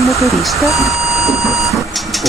Motorista.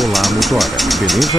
Olá, motora. Beleza?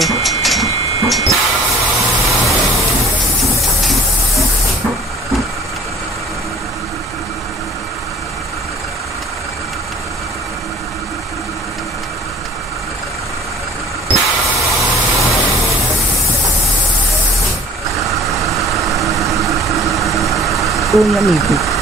Oi, amigo.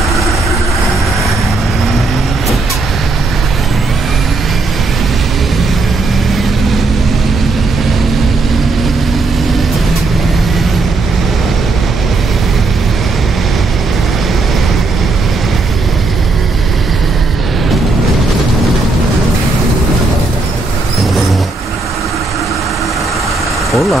Olá.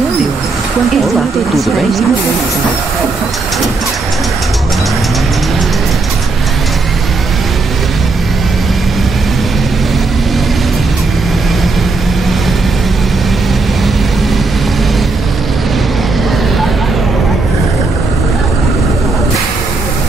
Meu Deus. Quantos Olá, tudo bem?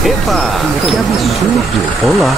Epa! Que absurdo! Olá.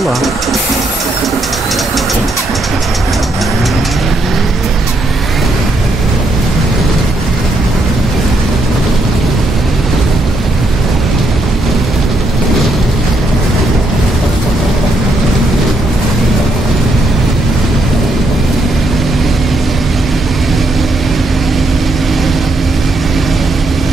Olá.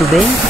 Tudo bem?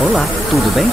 Olá, tudo bem?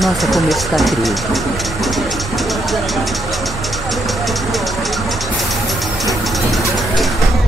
Nossa, como está frio. Ó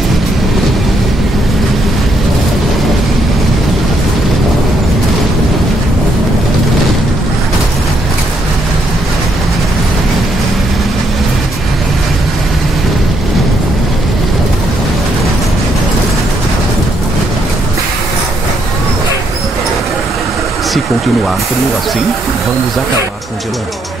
Se continuar frio assim, vamos acabar congelando.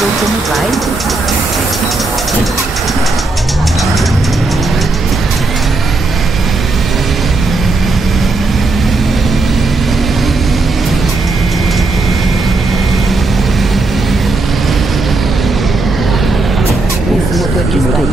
perguntou como vai?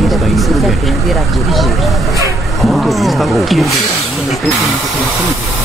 motorista irá dirigir. Motorista ah, ou que é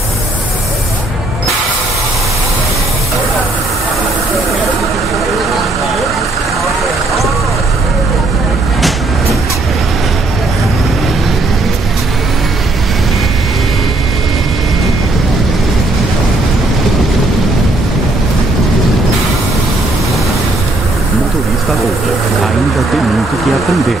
Ainda tem muito que aprender.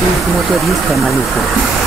último turista maluco.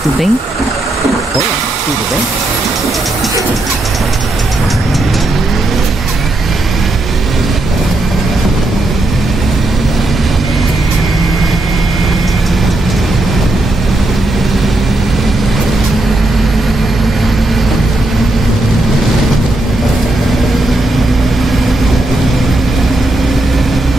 Tudo bem? Olá, tudo bem?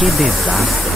Que desastre.